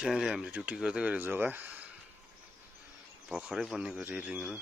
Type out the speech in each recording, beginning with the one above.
यहाँनिर हामीले ड्युटी गर्दै गरेको जग्गा। भर्खरै बनिएको रेलिङहरू।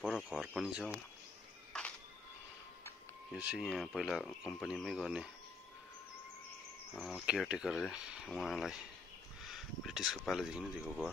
पर घर पनि छ। यो चाहिँ यहाँ पहिला कम्पनीमै गर्ने केयरटेकरले उहाँलाई ब्रिटिसको पालोदेखि नै दिएको घर।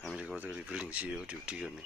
हामीले गर्दै गरेको बिल्डिङ चाहिँ यो ड्युटी गर्ने।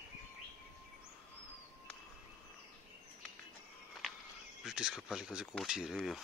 ब्रिटिसको पालिको चाहिँ कोठीहरू यो।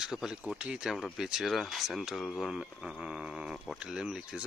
ब्रिटिसको पालि कोठी त्यहाँबाट बेचेर सेन्ट्रल गभर्मेन्ट होटेलले पनि लेख्थेछ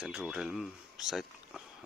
सेन्ट्रल होटेल पनि सायद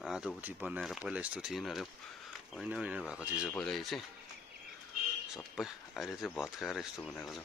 आधो उति बनाएर पहिला यस्तो थिएन अरे। होइन होइन भएको थिएछ पहिला चाहिँ। सबै अहिले चाहिँ भत्काएर यस्तो बनाएको छ।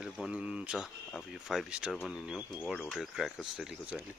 अहिले बनिन्छ अब यो फाइभ स्टार बनिने हो। वर्ल्ड होटेल क्र्याकर्स दिल्लीको छ अहिले।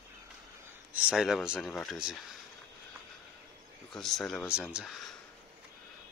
साइलाबास जाने बाटो चाहिँ। यो चाहिँ साइलाबास जान्छ?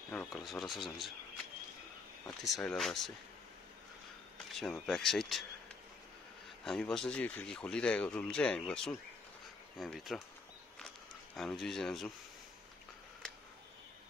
एउटा कल सरसर जान्छ अति साइलाबास चाहिँ हाम्रो ब्याक साइड हामी बस्नु चाहिँ यो खिड्की खोलिरहेको रुम चाहिँ हामी बस्छौँ यहाँभित्र हामी दुईजना जाउँ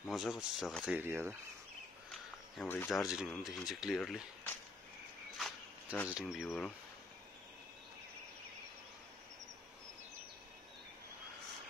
मजाको जग्गा त एरिया त यहाँबाट दार्जिलिङ पनि देखिन्छ क्लियरली दार्जिलिङ भ्यूहरू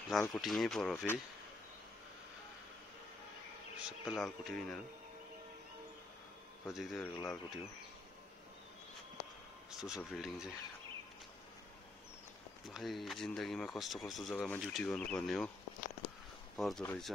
लालकोटी यहीँ पर फेरि सबै लालकोटी हो यिनीहरू। देख्दै गरेको लालकोटी हो। यस्तो छ बिल्डिङ चाहिँ। खै जिन्दगीमा कस्तो कस्तो जग्गामा ड्युटी गर्नुपर्ने हो? पर्दो रहेछ।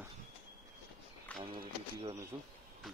हामीहरू ड्युटी गर्नेछौँ।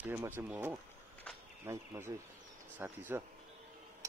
डेमा चाहिँ म हो। नाइटमा चाहिँ साथी छ।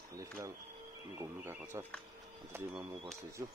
फिलहाल घुम्नु गएको छ। डेमा म बस्दैछु।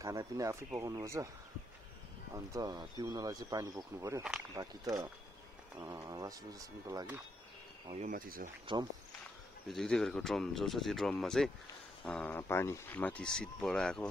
खानापिना आफै पकाउनुपर्छ। अन्त पिउनलाई चाहिँ पानी बोक्नु पऱ्यो बाँकी त वासरुम लागि यो माथि छ ड्रम। यो देख्दै गरेको ड्रम जो छ त्यो ड्रममा चाहिँ पानी माथि सिटबाट आएको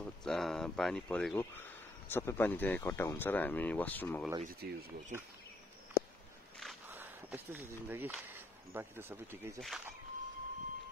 पानी परेको। सबै पानी त्यहाँ इकट्ठा हुन्छ र हामी वासरुमको लागि चाहिँ त्यो युज गर्छौँ। यस्तो छ जिन्दगी। बाँकी त सबै ठिकै छ।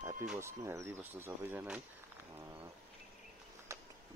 ह्याप्पी बस्नु हेल्दी बस्नु सबैजना है।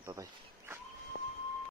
बाई